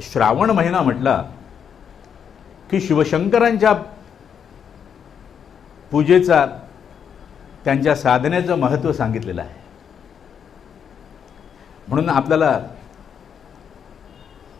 श्रावण महिना म्हटला की शिवशंकरांच्या पूजेचा त्यांच्या साधनेचं महत्त्व सांगितलेलं आहे. म्हणून आपल्याला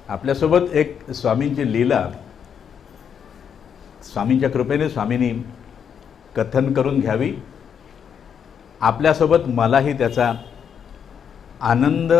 आपल्यासोबत एक स्वामींची लीला स्वामींच्या कृपेने स्वामींनी कथन करून घ्यावी. आपल्यासोबत मलाही त्याचा आनंद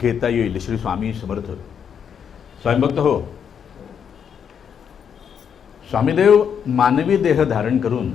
घेता येईल श्री स्वामी समर्थ. स्वयंभक्त हो. स्वामीदेव मानवी देह धारण करून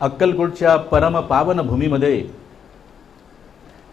अक्कलकोटच्या परम पावन भूमीमध्ये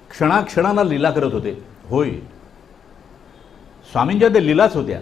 क्षणाक्षणाला लीला करत होते. होय. स्वामींच्या ते लीलाच होत्या.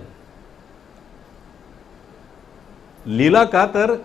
लीला का तर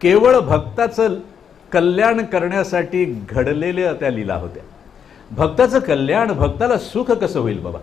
केवळ भक्ताचं कल्याण करण्यासाठी घडलेल्या त्या लीला होत्या. भक्ताचं कल्याण भक्ताला सुख कसं होईल बाबा?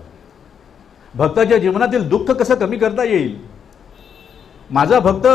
भक्ताच्या जीवनातील दुःख कसं कमी करता येईल? माझा भक्त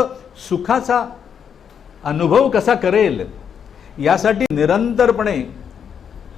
सुखाचा अनुभव कसा करेल? यासाठी निरंतरपणे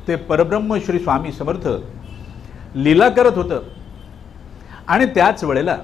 ते परब्रह्म श्री स्वामी समर्थ लीला करत होतं. आणि त्याच वेळेला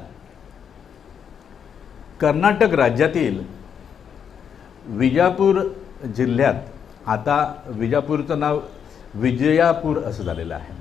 कर्नाटक राज्यातील विजापूर जिल्ह्यात आता विजापूरचं नाव विजयापूर असं झालेलं आहे.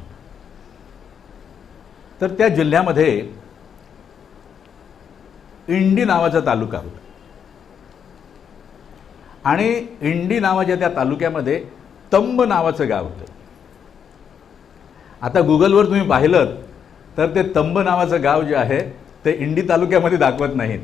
तर त्या जिल्ह्यामध्ये इंडी नावाचा तालुका होता. आणि इंडी नावाच्या त्या तालुक्यामध्ये तंब नावाचं गाव होतं. आता गुगलवर तुम्ही पाहिलं तर ते तंब नावाचं गाव जे आहे ते इंडी तालुक्यामध्ये दाखवत नाहीत.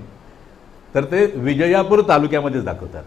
तर ते विजयापूर तालुक्यामध्येच दाखवतात.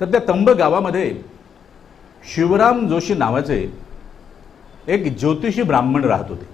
तर त्या तंब गावामध्ये शिवराम जोशी नावाचे एक ज्योतिषी ब्राह्मण राहत होते.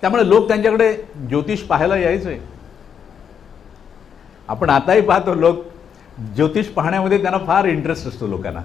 त्यामुळे लोक त्यांच्याकडे ज्योतिष पाहायला यायचे. आपण आताही पाहतो लोक ज्योतिष पाहण्यामध्ये त्यांना फार इंटरेस्ट असतो लोकांना.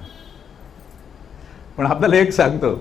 पण आपल्याला एक सांगतो.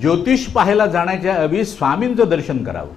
ज्योतिष पाहायला जाण्याच्या आधी स्वामींचं दर्शन करावं.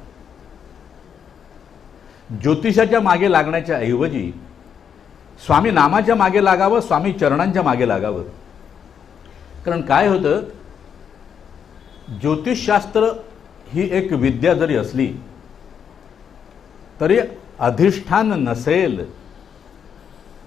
ज्योतिषाच्या मागे लागण्याच्या ऐवजी स्वामी नामाच्या मागे लागावं स्वामी चरणांच्या मागे लागावं. कारण काय होतं? ज्योतिषशास्त्र ही एक विद्या जरी असली तरी अधिष्ठान नसेल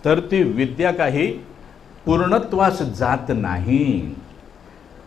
तर ती विद्या काही पूर्णत्वास जात नाही.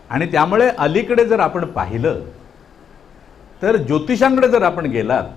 आणि त्यामुळे अलीकडे जर आपण पाहिलं तर ज्योतिषांकडे जर आपण गेलात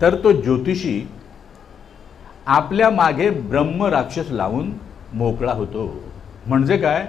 तर तो ज्योतिषी आपल्या मागे ब्रह्म राक्षस लावून मोकळा होतो. म्हणजे काय?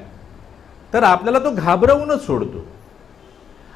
तर आपल्याला तो घाबरवूनच सोडतो.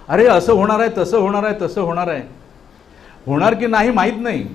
अरे असं होणार आहे तसं होणार आहे तसं होणार आहे. होणार की नाही माहीत नाही.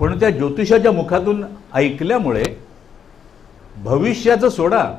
पण त्या ज्योतिषाच्या मुखातून ऐकल्यामुळे भविष्याचं सोडा.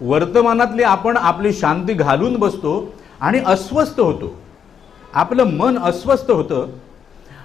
वर्तमानातली आपण आपली शांती घालून बसतो आणि अस्वस्थ होतो. आपलं मन अस्वस्थ होतं.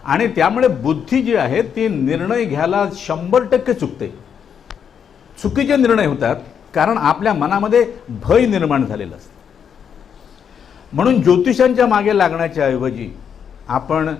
आणि त्यामुळे बुद्धी जी आहे ती निर्णय घ्यायला शंभर टक्के चुकते. चुकीचे निर्णय होतात कारण आपल्या मनामध्ये भय निर्माण झालेलं असतं. म्हणून ज्योतिषांच्या मागे लागण्याच्या ऐवजी आपण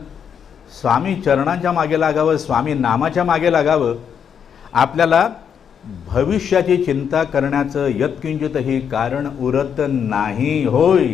स्वामी चरणांच्या मागे लागावं स्वामी नामाच्या मागे लागावं आपल्याला भविष्याची चिंता करण्याचं यत्किंचितही कारण उरत नाही. होय.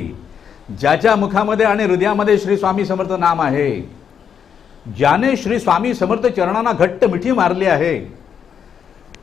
ज्याच्या मुखामध्ये आणि हृदयामध्ये श्री स्वामी समर्थ नाम आहे ज्याने श्री स्वामी समर्थ चरणांना घट्ट मिठी मारली आहे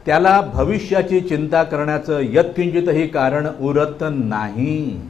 त्याला भविष्याची चिंता करण्याचं यत्किंचितही कारण उरत नाही.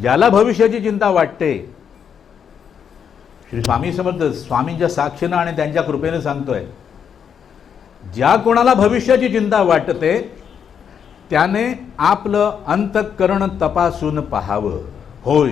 ज्याला भविष्याची चिंता वाटते श्री स्वामी समर्थ स्वामींच्या साक्षीनं आणि त्यांच्या कृपेने सांगतोय ज्या कोणाला भविष्याची चिंता वाटते त्याने आपलं अंतःकरण तपासून पाहावं. होय.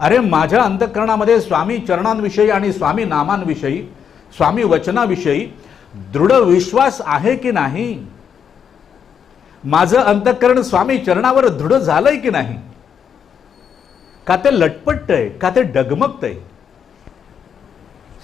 अरे माझ्या अंतःकरणामध्ये स्वामी चरणांविषयी आणि स्वामी नामांविषयी स्वामी वचनाविषयी दृढ विश्वास आहे की नाही? माझं अंतःकरण स्वामी चरणावर दृढ झालंय की नाही? का ते लटपटतंय का ते डगमगतंय?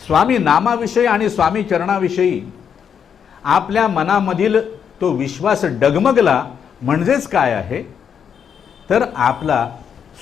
स्वामी नामाविषयी आणि स्वामी चरणाविषयी आपल्या मनामधील तो विश्वास डगमगला म्हणजेच काय आहे? तर आपला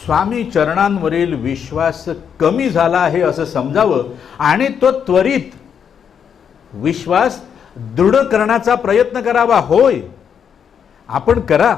स्वामी चरणांवरील विश्वास कमी झाला आहे असं समजावं आणि तो त्वरित विश्वास दृढ करण्याचा प्रयत्न करावा. होय. आपण करा.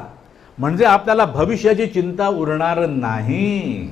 म्हणजे आपल्याला भविष्याची चिंता उरणार नाही.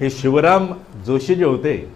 हे शिवराम जोशी जे होते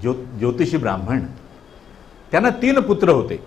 ज्यो ज्योतिषी ब्राह्मण त्यांना तीन पुत्र होते.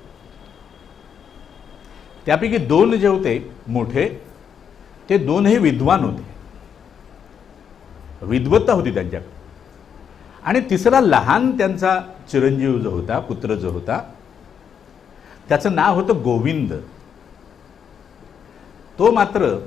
त्यापैकी दोन जे होते मोठे ते दोनही विद्वान होते. विद्वत्ता होती त्यांच्याकडे. आणि तिसरा लहान त्यांचा चिरंजीव जो होता पुत्र जो होता त्याचं नाव होतं गोविंद. तो मात्र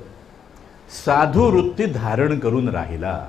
साधू वृत्ती धारण करून राहिला.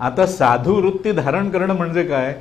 आता साधू वृत्ती धारण करणं म्हणजे काय?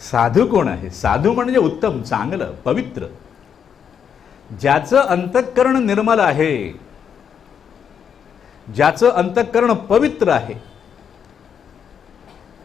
साधू कोण आहे? साधू म्हणजे उत्तम चांगलं पवित्र. ज्याचं अंतःकरण निर्मल आहे ज्याचं अंतःकरण पवित्र आहे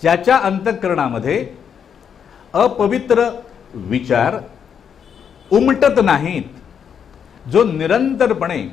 ज्याच्या अंतःकरणामध्ये अपवित्र विचार उमटत नाहीत जो निरंतरपणे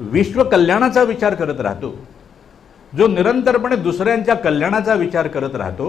विश्वकल्याणाचा विचार करत राहतो जो निरंतरपणे दुसऱ्यांच्या कल्याणाचा विचार करत राहतो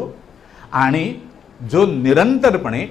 आणि जो निरंतरपणे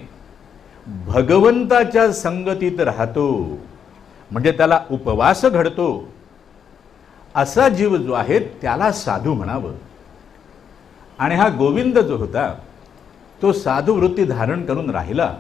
भगवंताच्या संगतीत राहतो म्हणजे त्याला उपवास घडतो. असा जीव जो आहे त्याला साधू म्हणावं. आणि हा गोविंद जो होता तो साधू वृत्ती धारण करून राहिला.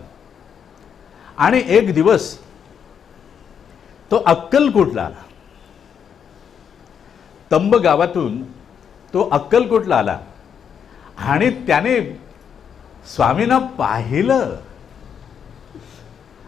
आणि एक दिवस तो अक्कलकोटला आला. तंब गावातून तो अक्कलकोटला आला. आणि त्याने स्वामींना पाहिलं.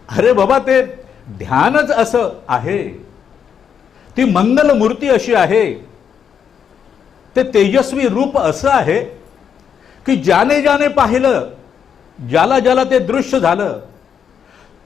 अरे बाबा ते ध्यानच असं आहे. ती मंगल मूर्ती अशी आहे. ते तेजस्वी रूप असं आहे की ज्याने ज्याने पाहिलं ज्याला ज्याला ते दृश्य झालं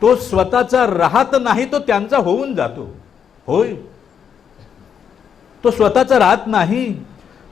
तो स्वतःचा राहत नाही तो त्यांचा होऊन जातो. होय. तो स्वतःचा राहत नाही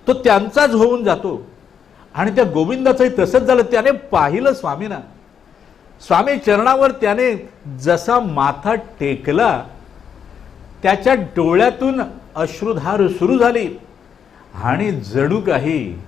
तो त्यांचाच होऊन जातो. आणि त्या गोविंदाचंही तसंच झालं. त्याने पाहिलं स्वामीना. स्वामी चरणावर त्याने जसा माथा टेकला त्याच्या डोळ्यातून अश्रुधार सुरू झाली. आणि जणू काही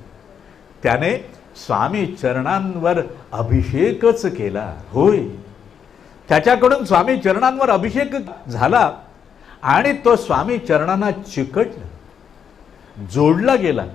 त्याने स्वामी चरणांवर अभिषेकच केला. होय. त्याच्याकडून स्वामी चरणांवर अभिषेक झाला आणि तो स्वामी चरणांना चिकटला. जोडला गेला.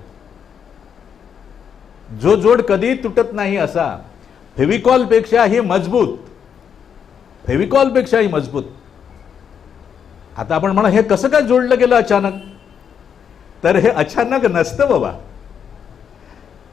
जो जोड कधीही तुटत नाही असा. फेविकॉलपेक्षाही मजबूत. फेविकॉलपेक्षाही मजबूत. आता आपण म्हणा हे कसं काय जोडलं गेलं अचानक? तर हे अचानक नसतं बाबा.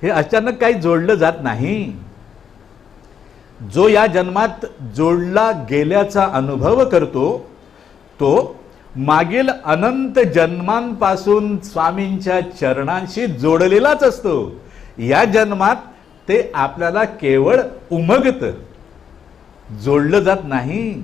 हे अचानक काही जोडलं जात नाही. जो या जन्मात जोडला गेल्याचा अनुभव करतो तो मागील अनंत जन्मांपासून स्वामींच्या चरणांशी जोडलेलाच असतो. या जन्मात ते आपल्याला केवळ उमगत. जोडलं जात नाही.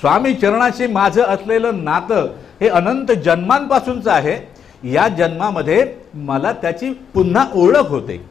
स्वामी चरणाशी माझं असलेलं नातं हे अनंत जन्मांपासूनचं आहे. या जन्मामध्ये मला त्याची पुन्हा ओळख होते.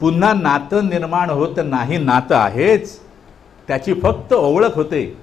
पुन्हा नातं निर्माण होत नाही नातं आहेच. त्याची फक्त ओळख होते.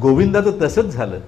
गोविंदाचं तसंच झालं.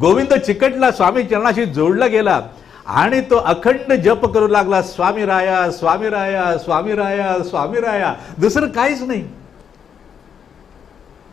गोविंद चिकटला स्वामी चरणाशी जोडला गेला. आणि तो अखंड जप करू लागला स्वामी राया स्वामी राया स्वामी राया स्वामी राया. दुसरं काहीच नाही.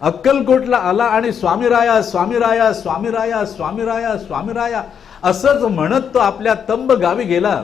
अक्कलकोटला आला आणि स्वामी राया स्वामी राया स्वामी राया स्वामी राया स्वामी राया असंच म्हणत तो आपल्या तंब गावी गेला.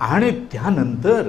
आणि त्यानंतर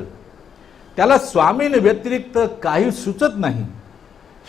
त्याला स्वामीन व्यतिरिक्त काही सुचत नाही.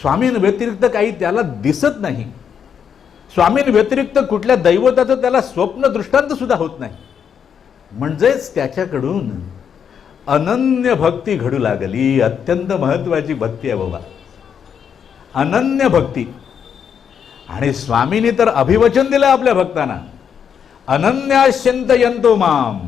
स्वामीन व्यतिरिक्त काही त्याला दिसत नाही. स्वामीन व्यतिरिक्त कुठल्या दैवताचं त्याला स्वप्न दृष्टांत सुद्धा होत नाही. म्हणजेच त्याच्याकडून अनन्य भक्ती घडू लागली. अत्यंत महत्वाची भक्ती आहे बाबा. अनन्य भक्ती. आणि स्वामींनी तर अभिवचन दिलं आपल्या भक्तांना. अनन्याश्यंत यंतो माम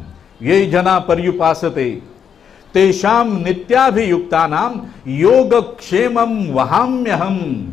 ये जना पर्युपासते. तेषाम नित्याभियुक्तानाम योगक्षेमम वहाम्यहम.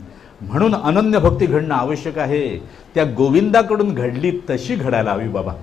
म्हणून अनन्य भक्ती घडणं आवश्यक आहे. त्या गोविंदाकडून घडली तशी घडायला हवी बाबा.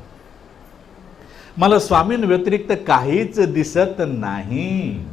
मला स्वामीं व्यतिरिक्त काहीच दिसत नाही.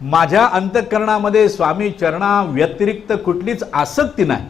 माझ्या अंतःकरणामध्ये स्वामी चरणा व्यतिरिक्त कुठलीच आसक्ती नाही.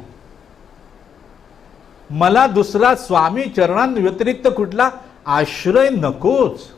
मला दुसरा स्वामी चरणांव्यतिरिक्त कुठला आश्रय नकोच.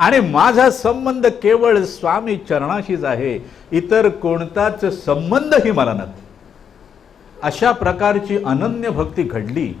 आणि माझा संबंध केवळ स्वामी चरणाशीच आहे इतर कोणताच संबंधही मला नाही अशा प्रकारची अनन्य भक्ती घडली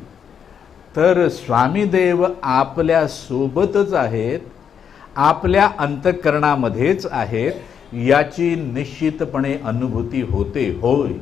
तर स्वामीदेव आपल्या सोबतच आहेत आपल्या अंतःकरणामध्येच आहेत याची निश्चितपणे अनुभूती होते होय.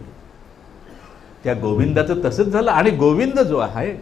त्या गोविंदाचं तसंच झालं. आणि गोविंद जो आहे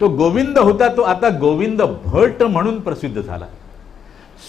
तो गोविंद होता तो आता गोविंद भट म्हणून प्रसिद्ध झाला.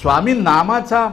स्वामी नामाचा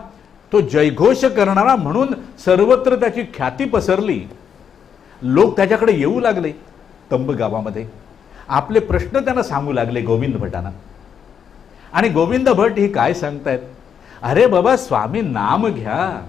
तो जयघोष करणारा म्हणून सर्वत्र त्याची ख्याती पसरली. लोक त्याच्याकडे येऊ लागले तंब गावामध्ये. आपले प्रश्न त्यांना सांगू लागले गोविंद भटांना. आणि गोविंद भट ही काय सांगतायत? अरे बाबा स्वामी नाम घ्या.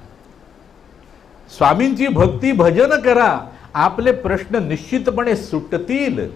स्वामींची भक्ती भजन करा. आपले प्रश्न निश्चितपणे सुटतील.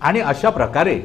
आणि अशा प्रकारे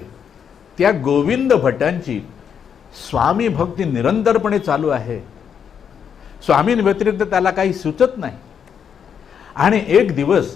त्या गोविंद भटांची स्वामी भक्ती निरंतरपणे चालू आहे. स्वामींव्यतिरिक्त त्याला काही सुचत नाही. आणि एक दिवस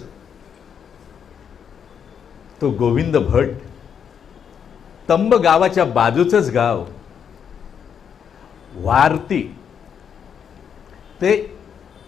तो गोविंद भट तंब गावाच्या बाजूचंच गाव वारती ते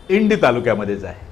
इंडी तालुक्यामध्येच आहे.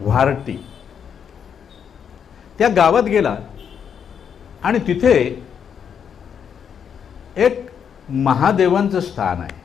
वारटी त्या गावात गेला आणि तिथे एक महादेवांचं स्थान आहे.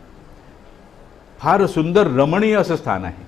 फार सुंदर रमणीय असं स्थान आहे.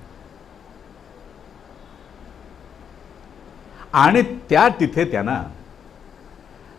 आणि त्या तिथे त्यांना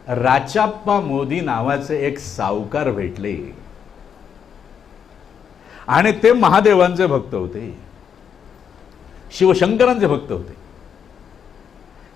राचाप्पा मोदी नावाचे एक सावकार भेटले. आणि ते महादेवांचे भक्त होते. शिवशंकरांचे भक्त होते.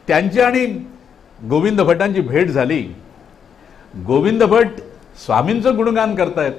त्यांची आणि गोविंद भटांची भेट झाली. गोविंद भट स्वामींचं गुणगान करतायत.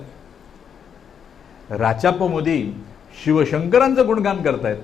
राचाप्पा मोदी शिवशंकरांचं गुणगान करतायत.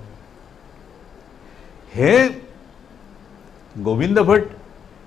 हे गोविंद भट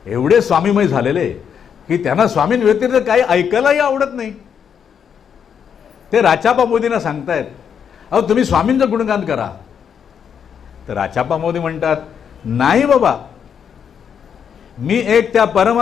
एवढे स्वामीमय झालेले की त्यांना स्वामींव्यतिरिक्त काही ऐकायलाही आवडत नाही. ते राचापा मोदींना सांगतायत अहो तुम्ही स्वामींचं गुणगान करा. तर राचापा मोदी म्हणतात नाही बाबा मी एक त्या परम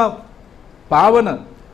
पावन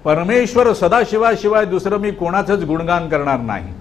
परमेश्वर सदाशिवाशिवाय दुसरं मी कोणाचंच गुणगान करणार नाही.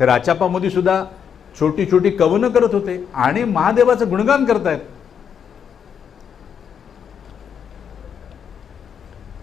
तर आचापामध्ये सुद्धा छोटी छोटी कवनं करत होते आणि महादेवाचं गुणगान करतायत.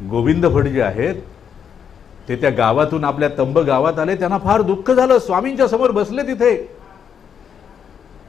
गोविंद भट जे आहेत ते त्या गावातून आपल्या तंब गावात आले त्यांना फार दुःख झालं. स्वामींच्या समोर बसले तिथे.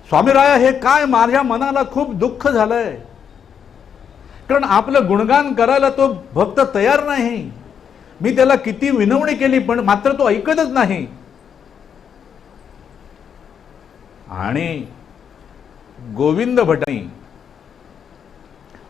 स्वामीराया हे काय माझ्या मनाला खूप दुःख झालंय. कारण आपलं गुणगान करायला तो भक्त तयार नाही. मी त्याला किती विनवणी केली पण मात्र तो ऐकतच नाही. आणि गोविंद भटांनी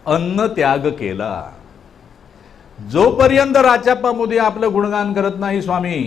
अन्न त्याग केला. जोपर्यंत राचाप्पा मोदी आपलं गुणगान करत नाही स्वामी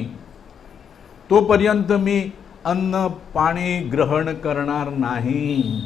तोपर्यंत मी अन्न पाणी ग्रहण करणार नाही.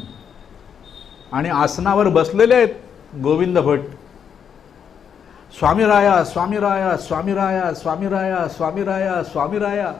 आणि आसनावर बसलेले आहेत. गोविंद भट स्वामीराया स्वामीराया स्वामीराया स्वामीराया स्वामीराया स्वामीराया.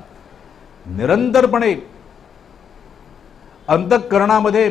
निरंतरपणे अंतःकरणामध्ये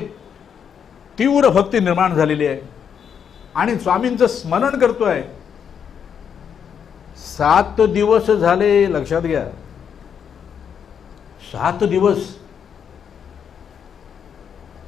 तीव्र भक्ती निर्माण झालेली आहे. आणि स्वामींचं स्मरण करतोय. सात दिवस झाले लक्षात घ्या. सात दिवस.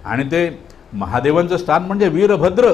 आणि ते महादेवांचं स्थान म्हणजे वीरभद्र.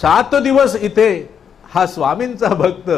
सात दिवस इथे हा स्वामींचा भक्त.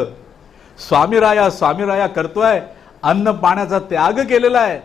स्वामीराया स्वामीराया करतोय. अन्न पाण्याचा त्याग केलेला आहे.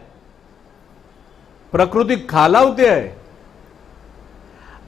प्रकृती खालावते आहे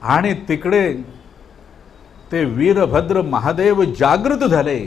आणि तिकडे ते वीरभद्र महादेव जागृत झाले.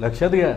लक्षात घ्या.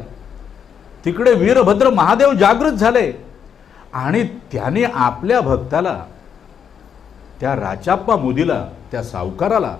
तिकडे वीरभद्र महादेव जागृत झाले. आणि त्याने आपल्या भक्ताला त्या राचाप्पा मुदीला त्या सावकाराला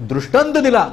दृष्टांत दिला.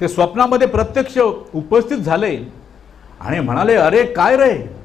ते स्वप्नामध्ये प्रत्यक्ष उपस्थित झाले. आणि म्हणाले अरे काय रे?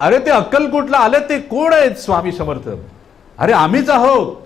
अरे ते अक्कलकोटला आले ते कोण आहेत स्वामी समर्थ? अरे आम्हीच आहोत.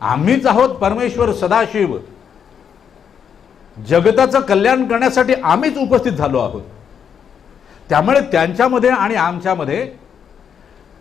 आम्हीच आहोत परमेश्वर सदाशिव. जगताचं कल्याण करण्यासाठी आम्हीच उपस्थित झालो आहोत. त्यामुळे त्यांच्यामध्ये आणि आमच्यामध्ये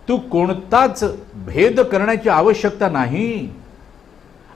तू कोणताच भेद करण्याची आवश्यकता नाही.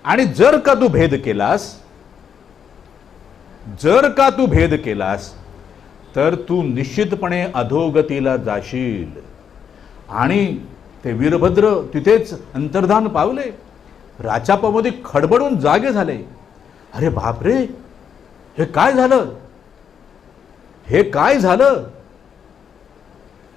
आणि जर का तू भेद केलास जर का तू भेद केलास तर तू निश्चितपणे अधोगतीला जाशील. आणि ते वीरभद्र तिथेच अंतर्धान पावले. राचापामध्ये खडबडून जागे झाले. अरे बापरे हे काय झालं? हे काय झालं?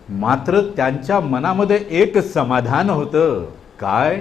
मात्र त्यांच्या मनामध्ये एक समाधान होतं. काय?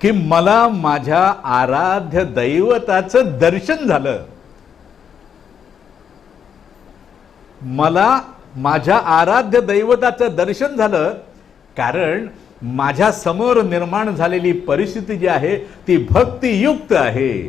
की मला माझ्या आराध्य दैवताचं दर्शन झालं. मला माझ्या आराध्य दैवताचं दर्शन झालं. कारण माझ्यासमोर निर्माण झालेली परिस्थिती जी आहे ती भक्तियुक्त आहे.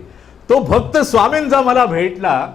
तो भक्त स्वामींचा मला भेटला.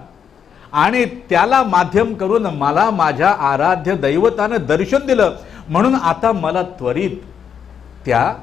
आणि त्याला माध्यम करून मला माझ्या आराध्य दैवतानं दर्शन दिलं. म्हणून आता मला त्वरित त्या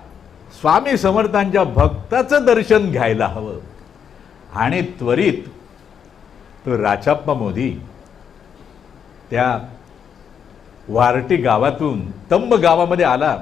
स्वामी समर्थांच्या भक्ताचं दर्शन घ्यायला हवं. आणि त्वरित तो राचाप्पा मोदी त्या वारटी गावातून तंब गावामध्ये आला.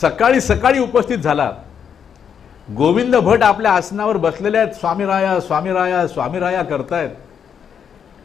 सकाळी सकाळी उपस्थित झाला. गोविंद भट आपल्या आसनावर बसलेले आहेत. स्वामीराया स्वामीराया स्वामीराया करतायत.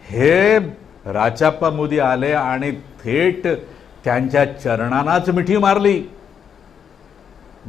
हे राचाप्पा मोदी आले आणि थेट त्यांच्या चरणांनाच मिठी मारली.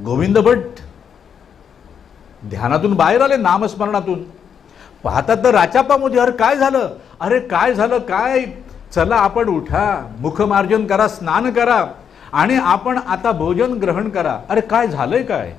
गोविंद भट ध्यानातून बाहेर आले नामस्मरणातून. पाहतात तर राचाप्पा मोदी अरे काय झालं? अरे काय झालं? काय? चला आपण उठा मुखमार्जन करा स्नान करा आणि आपण आता भोजन ग्रहण करा. अरे काय झालंय काय?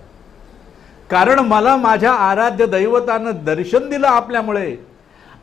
कारण मला माझ्या आराध्य दैवतानं दर्शन दिलं आपल्यामुळे.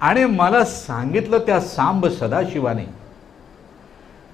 आणि मला सांगितलं त्या सांब सदाशिवाने.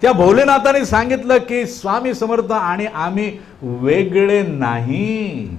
त्या भोलेनाथाने सांगितलं की स्वामी समर्थ आणि आम्ही वेगळे नाही.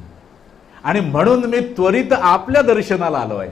आणि म्हणून मी त्वरित आपल्या दर्शनाला आलो आहे.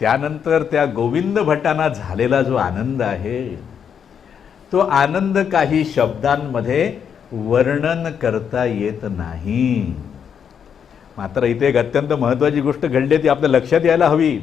त्यानंतर त्या गोविंद भटांना झालेला जो आनंद आहे तो आनंद काही शब्दांमध्ये वर्णन करता येत नाही. मात्र इथे एक अत्यंत महत्वाची गोष्ट घडली ती आपल्या लक्षात यायला हवी.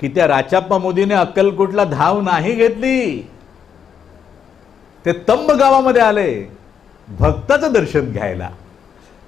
की त्या राचाप्पा मोदीने अक्कलकोटला धाव नाही घेतली. ते तंब गावामध्ये आले भक्ताचं दर्शन घ्यायला.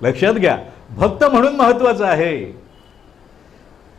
लक्षात घ्या भक्त म्हणून महत्वाचं आहे.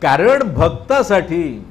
कारण भक्तासाठी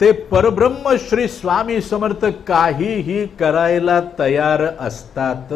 ते परब्रह्म श्री स्वामी समर्थ काहीही करायला तयार असतात.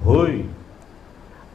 होय.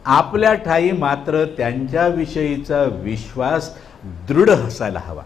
आपल्या ठाई मात्र त्यांच्याविषयीचा विश्वास दृढ असायला हवा.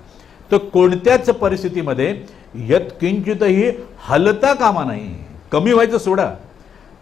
तर कोणत्याच परिस्थितीमध्ये यत्किंचितही हलता कामा नाही. कमी व्हायचं सोडा.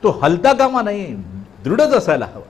तो हलता कामा नाही. दृढच असायला हवा.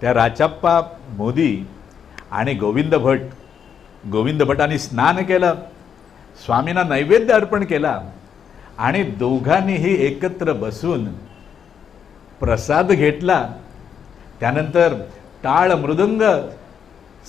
त्या राचाप्पा मोदी आणि गोविंद भट गोविंद भटांनी स्नान केलं स्वामींना नैवेद्य अर्पण केला आणि दोघांनीही एकत्र बसून प्रसाद घेतला. त्यानंतर टाळ मृदंग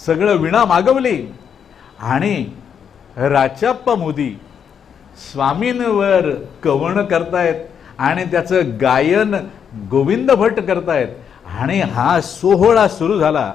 सगळं विणा मागवली. आणि राचाप्पा मोदी स्वामींवर कवण करतायत आणि त्याचं गायन गोविंद भट करतायत. आणि हा सोहळा सुरू झाला.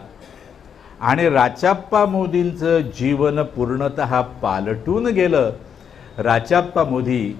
आणि राचाप्पा मोदींचं जीवन पूर्णत पालटून गेलं. राचाप्पा मोदी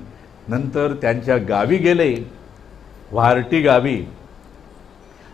नंतर त्यांच्या गावी गेले. वारटी गावी.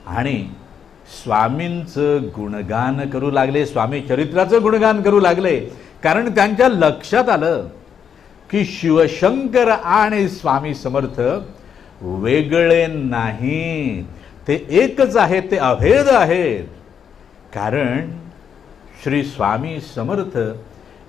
आणि स्वामींचं गुणगान करू लागले स्वामी चरित्राचं गुणगान करू लागले. कारण त्यांच्या लक्षात आलं की शिवशंकर आणि स्वामी समर्थ वेगळे नाही ते एकच आहेत ते अभेद आहेत. कारण श्री स्वामी समर्थ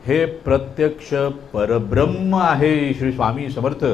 हे प्रत्यक्ष परब्रह्म आहे श्री स्वामी समर्थ.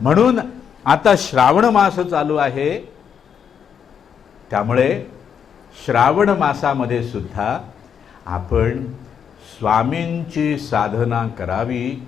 म्हणून आता श्रावण मास चालू आहे. त्यामुळे श्रावण मासामध्ये सुद्धा आपण स्वामींची साधना करावी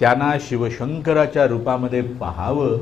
त्यांना शिवशंकराच्या रूपामध्ये पाहावं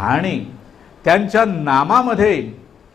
आणि त्यांच्या नामामध्ये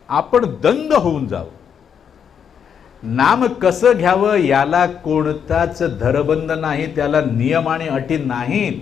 आपण दंग होऊन जावं. नाम कसं घ्यावं याला कोणताच धरबंद नाही त्याला नियम आणि अटी नाहीत.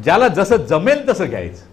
ज्याला जसं जमेल तसं घ्यायचं.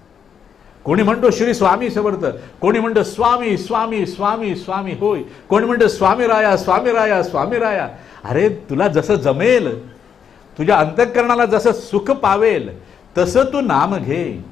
कोणी म्हणतो श्री स्वामी समर्थ कोणी म्हणतो स्वामी स्वामी स्वामी स्वामी होय. कोणी म्हणतो स्वामी राया स्वामी राया स्वामी राया. अरे तुला जसं जमेल तुझ्या अंतःकरणाला जसं सुख पावेल तसं तू नाम घे.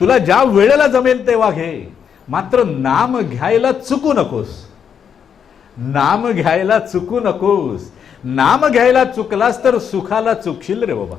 तुला ज्या वेळेला जमेल तेव्हा घे. मात्र नाम घ्यायला चुकू नकोस. नाम घ्यायला चुकू नकोस. नाम घ्यायला चुकलास तर सुखाला चुकशील रे बाबा.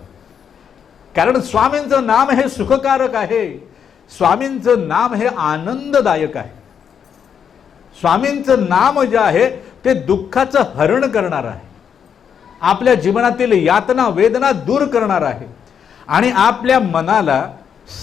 कारण स्वामींचं नाम हे सुखकारक आहे. स्वामींचं नाम हे आनंददायक आहे. स्वामींचं नाम जे आहे ते दुःखाचं हरण करणार आहे. आपल्या जीवनातील यातना वेदना दूर करणार आहे. आणि आपल्या मनाला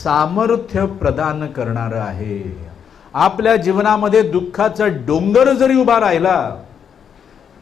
सामर्थ्य प्रदान करणार आहे. आपल्या जीवनामध्ये दुःखाचा डोंगर जरी उभा राहिला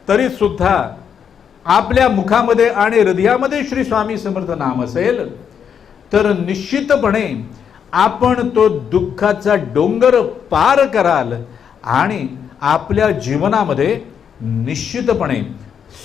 तरी सुद्धा आपल्या मुखामध्ये आणि हृदयामध्ये श्री स्वामी समर्थ नाम असेल तर निश्चितपणे आपण तो दुःखाचा डोंगर पार कराल आणि आपल्या जीवनामध्ये निश्चितपणे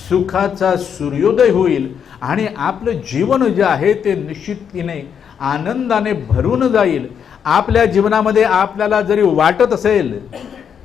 सुखाचा सूर्योदय होईल आणि आपलं जीवन जे आहे ते निश्चितीने आनंदाने भरून जाईल. आपल्या जीवनामध्ये आपल्याला जरी वाटत असेल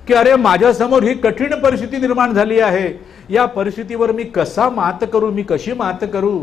की अरे माझ्यासमोर ही कठीण परिस्थिती निर्माण झाली आहे या परिस्थितीवर मी कसा मात करू मी कशी मात करू?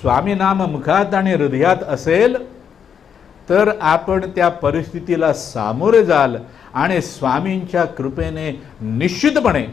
स्वामी नाम मुखात आणि हृदयात असेल तर आपण त्या परिस्थितीला सामोरे जाल आणि स्वामींच्या कृपेने निश्चितपणे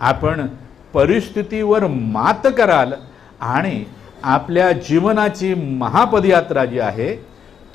आपण परिस्थितीवर मात कराल आणि आपल्या जीवनाची महापदयात्रा जी आहे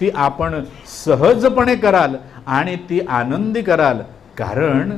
ती आपण सहजपणे कराल आणि ती आनंदी कराल. कारण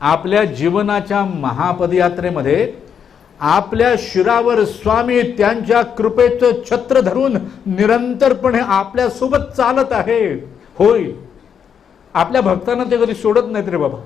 आपल्या जीवनाच्या महापदयात्रेमध्ये आपल्या शिरावर स्वामी त्यांच्या कृपेचं छत्र धरून निरंतरपणे आपल्यासोबत चालत आहे. होय. आपल्या भक्तांना ते कधी सोडत नाहीत रे बाबा.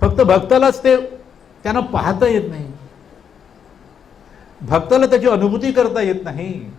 फक्त भक्तालाच ते त्यांना पाहता येत नाही. भक्ताला त्याची अनुभूती करता येत नाही.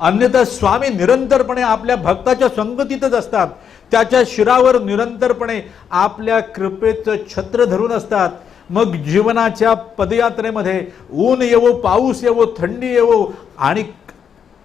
अन्यथा स्वामी निरंतरपणे आपल्या भक्ताच्या संगतीतच असतात. त्याच्या शिरावर निरंतरपणे आपल्या कृपेचं छत्र धरून असतात. मग जीवनाच्या पदयात्रेमध्ये ऊन येवो पाऊस येवो थंडी येवो आणि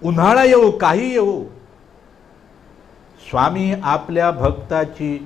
उन्हाळा येवो काही येवो. स्वामी आपल्या भक्ताची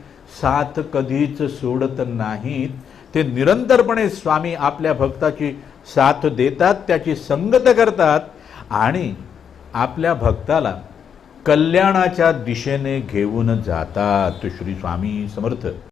साथ कधीच सोडत नाहीत. ते निरंतरपणे स्वामी आपल्या भक्ताची साथ देतात त्याची संगत करतात आणि आपल्या भक्ताला कल्याणाच्या दिशेने घेऊन जातात. श्री स्वामी समर्थ.